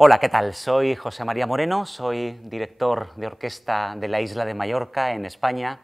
Hola, ¿qué tal? Soy José María Moreno, soy director de orquesta de la isla de Mallorca, en España,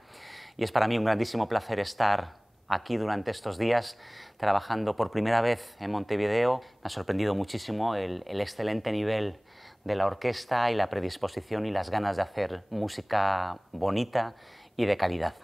y es para mí un grandísimo placer estar aquí durante estos días trabajando por primera vez en Montevideo. Me ha sorprendido muchísimo el, el excelente nivel de la orquesta y la predisposición y las ganas de hacer música bonita y de calidad.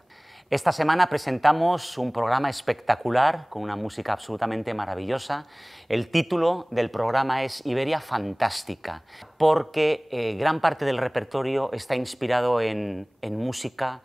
Esta semana presentamos un programa espectacular con una música absolutamente maravillosa. El título del programa es Iberia Fantástica, porque eh, gran parte del repertorio está inspirado en, música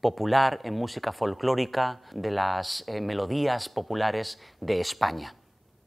popular, en música folclórica, de las eh, melodías populares de España.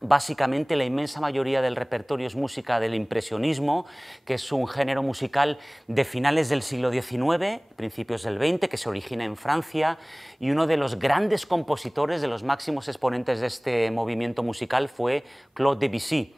Básicamente la inmensa mayoría del repertorio es música del impresionismo, que es un género musical de finales del siglo XIX, principios del XX, que se origina en Francia, y uno de los grandes compositores, de los máximos exponentes de este movimiento musical fue Claude Debussy.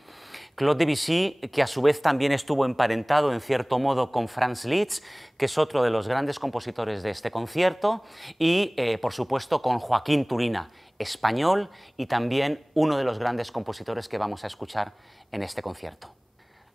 Claude Debussy, que a su vez también estuvo emparentado en cierto modo con Franz Liszt, que es otro de los grandes compositores de este concierto, y eh, por supuesto con Joaquín Turina, español y también uno de los grandes compositores que vamos a escuchar en este concierto.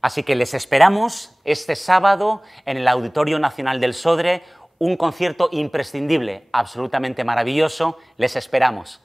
Así que les esperamos este sábado en el Auditorio Nacional del Sodre, un concierto imprescindible, absolutamente maravilloso, les esperamos.